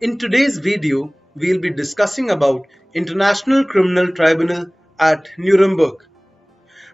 In today's video, we'll be discussing about International Criminal Tribunal at Nuremberg.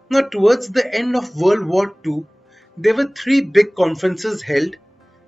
Now, towards the end of World War II, there were three big conferences held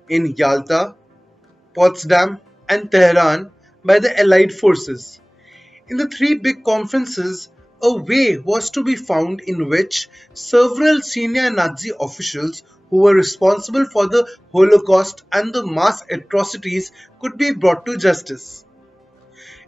in Yalta, Potsdam, and Tehran by the Allied forces. In the three big conferences, a way was to be found in which several senior Nazi officials who were responsible for the Holocaust and the mass atrocities could be brought to justice.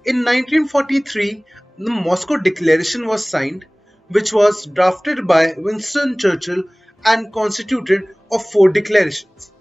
In 1943, the Moscow Declaration was signed, which was drafted by Winston Churchill and constituted of four declarations,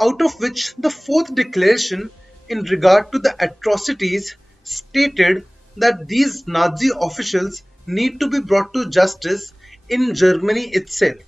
out of which the fourth declaration in regard to the atrocities stated that these Nazi officials need to be brought to justice in Germany itself.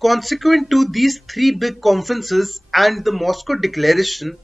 Consequent to these three big conferences and the Moscow Declaration,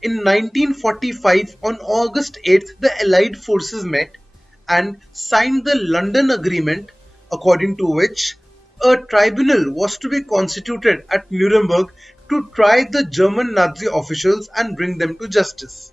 in 1945 on August 8th the Allied forces met and signed the London Agreement according to which a tribunal was to be constituted at Nuremberg to try the German Nazi officials and bring them to justice.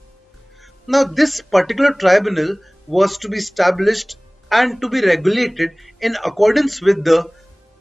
Now this particular tribunal was to be established and to be regulated in accordance with the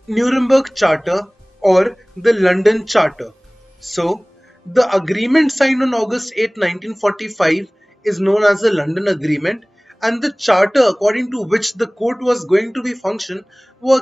Nuremberg Charter or the London Charter. So the agreement signed on August 8, 1945 is known as the London Agreement and the charter according to which the court was going to be function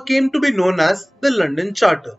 came to be known as the London Charter.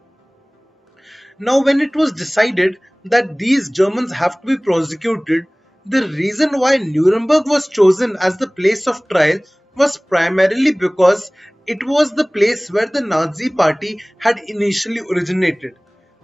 Now when it was decided that these Germans have to be prosecuted the reason why Nuremberg was chosen as the place of trial was primarily because it was the place where the Nazi party had initially originated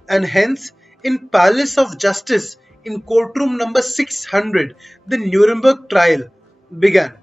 and hence in Palace of Justice in courtroom number 600 the Nuremberg trial began.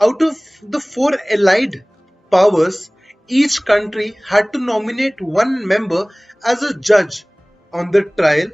Out of the four allied powers each country had to nominate one member as a judge on the trial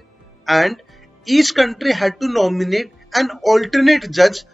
and each country had to nominate an alternate judge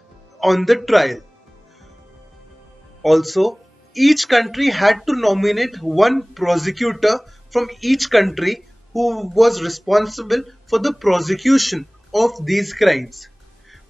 on the trial. Also, each country had to nominate one prosecutor from each country who was responsible for the prosecution of these crimes.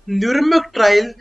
Nuremberg trial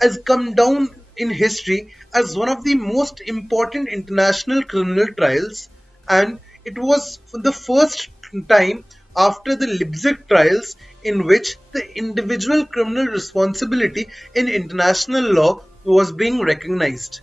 has come down in history as one of the most important international criminal trials and it was the first time after the Leipzig trials in which the individual criminal responsibility in international law was being recognized.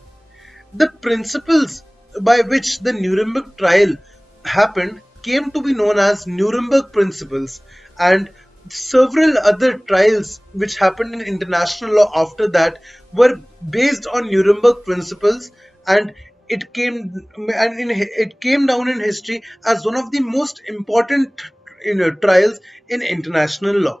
The principles by which the Nuremberg trial happened came to be known as Nuremberg Principles and several other trials which happened in international law after that were based on Nuremberg Principles and it came and in, it came down in history as one of the most important you know, trials in international law.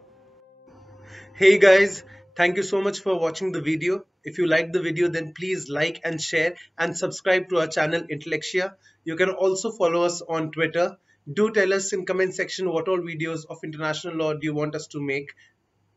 Hey guys, thank you so much for watching the video. If you like the video then please like and share and subscribe to our channel IntLexia. You can also follow us on Twitter. Do tell us in comment section what all videos of international law do you want us to make.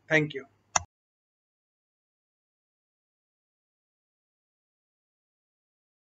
Thank you.